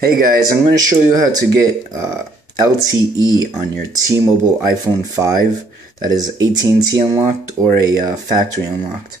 Hey guys, I'm going to show you how to get uh, LTE on your T-Mobile iPhone 5 that is AT&T unlocked or a uh, factory unlocked.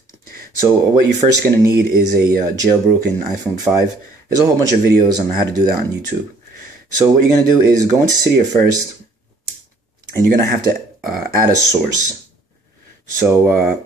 So what you're first going to need is a uh, jailbroken iPhone 5. There's a whole bunch of videos on how to do that on YouTube. So what you're going to do is go into Cydia first and you're going to have to uh, add a source. So uh,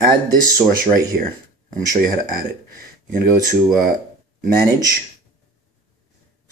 add this source right here. I'm going to show you how to add it. You're going to go to uh, Manage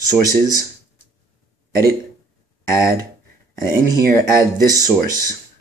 sources, edit, add, and in here add this source.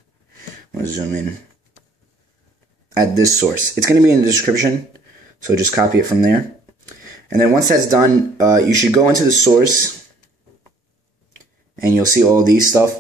I'm gonna zoom in. Add this source. It's gonna be in the description, so just copy it from there. And then once that's done, uh, you should go into the source, and you'll see all these stuff.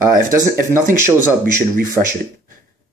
Uh, if doesn't, if nothing shows up, you should refresh it.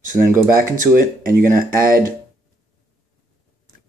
So then go back into it, and you're gonna add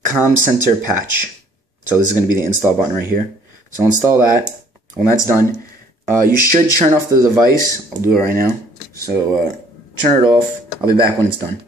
CommCenter patch. So this is gonna be the install button right here. So install that. When that's done, uh, you should turn off the device. I'll do it right now. So uh, turn it off. I'll be back when it's done.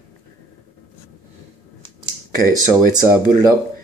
Okay, so it's uh, booted up.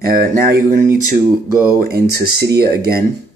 Uh, now you're going to need to go into Cydia again,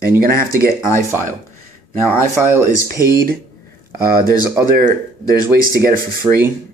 and you're going to have to get iFile. Now iFile is paid. Uh, there's other there's ways to get it for free,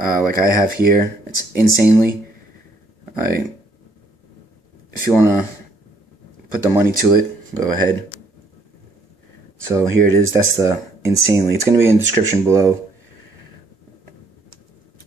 uh, like I have here. It's insanely. I if you want to put the money to it, go ahead. So here it is. That's the insanely. It's going to be in the description below.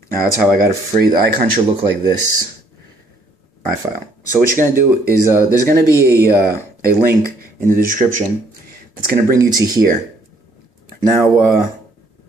Now that's how I got a free. The icon should look like this. iFile. So what you're going to do is uh, there's going to be a, uh, a link in the description that's going to bring you to here. Now, uh,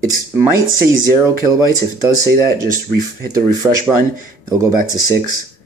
it might say 0 kilobytes. If it does say that, just hit the refresh button. It'll go back to 6.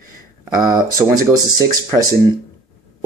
Uh, so once it goes to 6, press in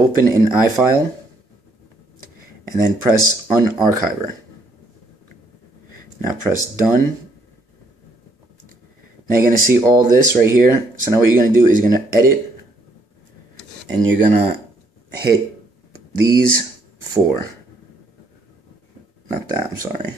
open in iFile, and then press Unarchiver. Now press Done. Now you're going to see all this right here. So now what you're going to do is you're going to edit, and you're going to hit these four. Not that, I'm sorry.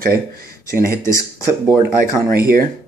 Okay, so you're going to hit this clipboard icon right here.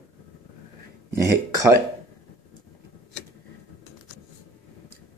You hit cut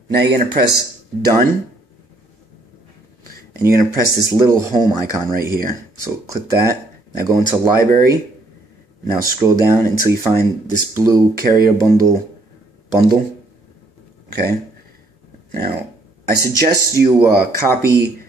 Now you're going to press done. And you're going to press this little home icon right here. So click that. Now go into library. Now scroll down until you find this blue carrier bundle bundle. Okay. Now I suggest you uh, copy,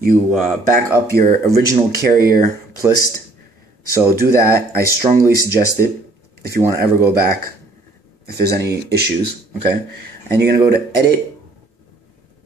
you uh, back up your original carrier list. So do that. I strongly suggest it if you want to ever go back if there's any issues, okay? And you're gonna go to edit,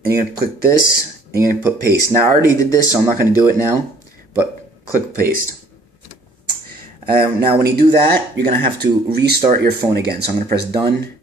and you're gonna click this, and you're gonna put paste. Now I already did this, so I'm not gonna do it now, but click paste. Um, now when you do that, you're gonna have to restart your phone again. So I'm gonna press done,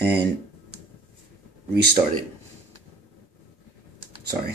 and restart it. Sorry.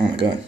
Oh my god.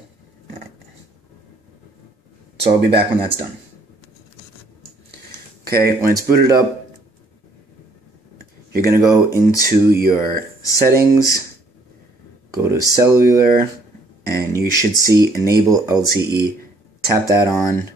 So I'll be back when that's done. Okay, when it's booted up, you're going to go into your settings, go to cellular, and you should see enable LTE. Tap that on.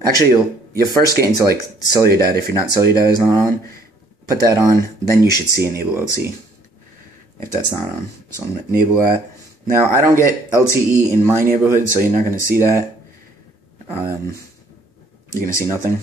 Actually, you'll you'll first get into like cellular data if you're not cellular data is not on. Put that on, then you should see enable LTE if that's not on. So I'm to enable that. Now, I don't get LTE in my neighborhood, so you're not to see that. Um, you're going to see nothing.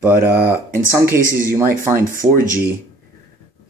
But uh, in some cases, you might find 4G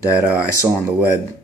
that uh, I saw on the web.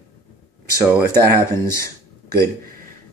So if that happens, good.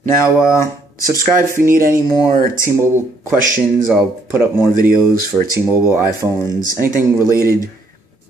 Now, uh, subscribe if you need any more T-Mobile questions. I'll put up more videos for T-Mobile, iPhones, anything related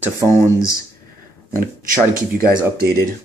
to phones. I'm going to try to keep you guys updated.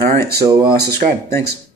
Alright, so uh, subscribe. Thanks.